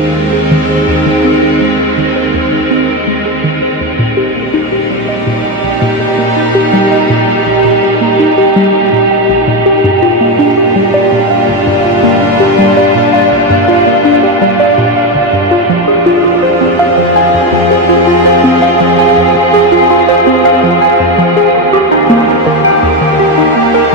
Música